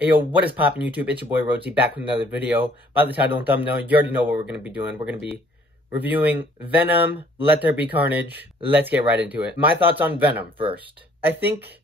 Hey yo, what is poppin' YouTube? It's your boy RhodeZee back with another video. By the title and thumbnail, you already know what we're gonna be doing. We're gonna be reviewing Venom, Let There Be Carnage. Let's get right into it. My thoughts on Venom first. I think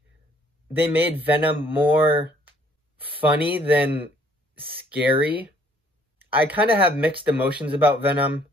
they made Venom more funny than scary. I kind of have mixed emotions about Venom.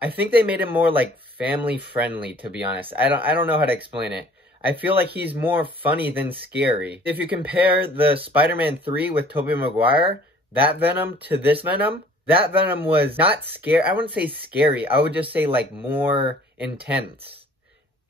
I think they made him more like family friendly to be honest. I don't I don't know how to explain it. I feel like he's more funny than scary. If you compare the Spider-Man 3 with Tobey Maguire, that Venom to this Venom, that Venom was not scary. I wouldn't say scary. I would just say like more intense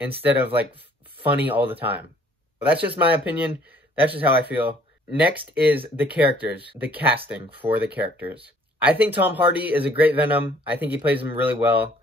instead of like funny all the time. But that's just my opinion. That's just how I feel. Next is the characters, the casting for the characters. I think Tom Hardy is a great Venom. I think he plays him really well.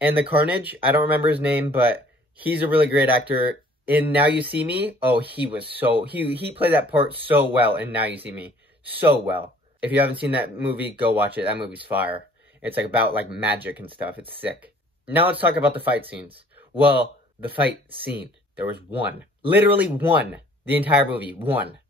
And the Carnage, I don't remember his name, but he's a really great actor in Now You See Me, oh, he was so, he, he played that part so well in Now You See Me. So well. If you haven't seen that movie, go watch it. That movie's fire. It's like about like magic and stuff. It's sick. Now let's talk about the fight scenes. Well, the fight scene. There was one. Literally one. The entire movie. One.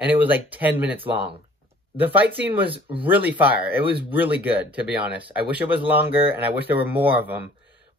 And it was like 10 minutes long. The fight scene was really fire. It was really good, to be honest. I wish it was longer and I wish there were more of them.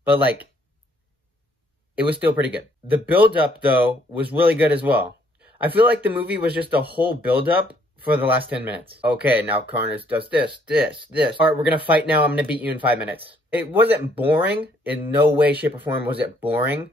But like, it was still pretty good. The build-up, though, was really good as well. I feel like the movie was just a whole build-up for the last 10 minutes. Okay, now Carnage does this, this, this. All right, we're to fight now. I'm to beat you in five minutes. It wasn't boring. In no way, shape, or form was it boring.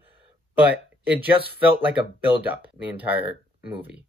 But it just felt like a build-up the entire movie.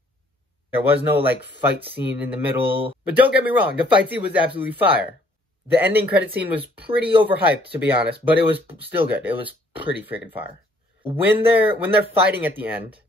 There was no, like, fight scene in the middle. But don't get me wrong, the fight scene was absolutely fire. The ending credit scene was pretty overhyped, to be honest. But it was still good. It was pretty freaking fire when they're when they're fighting at the end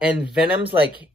and Venom's like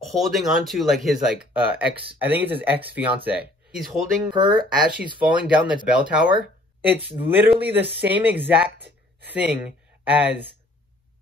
holding onto like his like uh ex I think it's his ex fiance. He's holding her as she's falling down this bell tower. It's literally the same exact thing as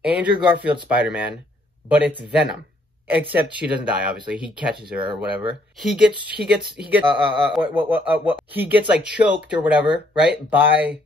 Andrew Garfield Spider-Man, but it's Venom. Except she doesn't die, obviously. He catches her or whatever. He gets, he gets, he gets, uh, uh, uh, what, what, what, uh, what, he gets like choked or whatever, right? By,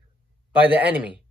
by the enemy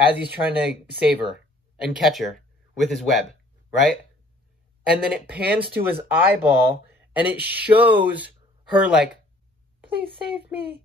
as he's trying to save her and catch her with his web, right? And then it pans to his eyeball and it shows her like, please save me,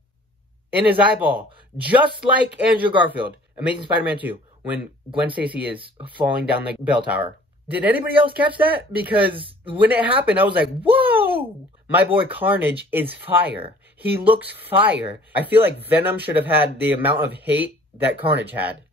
in his eyeball. Just like Andrew Garfield, Amazing Spider-Man 2, when Gwen Stacy is falling down the bell tower. Did anybody else catch that? Because when it happened, I was like, whoa! My boy Carnage is fire. He looks fire. I feel like Venom should have had the amount of hate that Carnage had.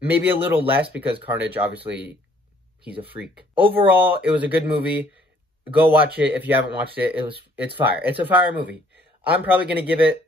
Maybe a little less because Carnage, obviously, he's a freak. Overall, it was a good movie. Go watch it if you haven't watched it. It was it's fire. It's a fire movie. I'm probably gonna give it.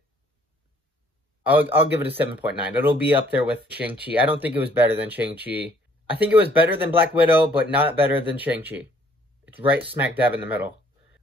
I'll I'll give it a seven point nine. It'll be up there with Shang Chi. I don't think it was better than Shang Chi. I think it was better than Black Widow, but not better than Shang Chi. It's right smack dab in the middle.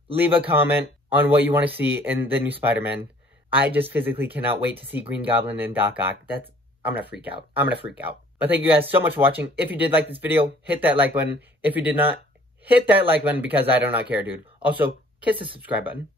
Leave a comment on what you want to see in the new Spider-Man. I just physically cannot wait to see Green Goblin and Doc Ock. That's I'm gonna freak out. I'm gonna freak out. But thank you guys so much for watching. If you did like this video, hit that like button. If you did not, hit that like button because I do not care, dude. Also, kiss the subscribe button.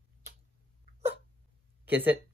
Kiss it.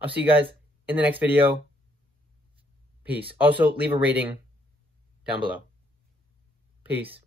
I'll see you guys in the next video. Peace. Also, leave a rating down below. Peace.